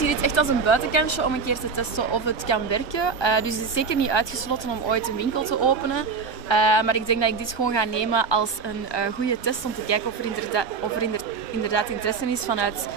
zie dit echt als een buitenkantje om een keer te testen of het kan werken. Uh, dus het is zeker niet uitgesloten om ooit een winkel te openen. Uh, maar ik denk dat ik dit gewoon ga nemen als een uh, goede test om te kijken of er inderdaad, of er inderdaad interesse is vanuit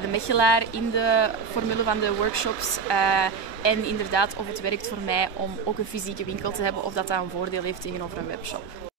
de Mechelaar in de formule van de workshops. en inderdaad of het werkt voor mij om ook een fysieke winkel te hebben of dat dat een voordeel heeft tegenover een webshop.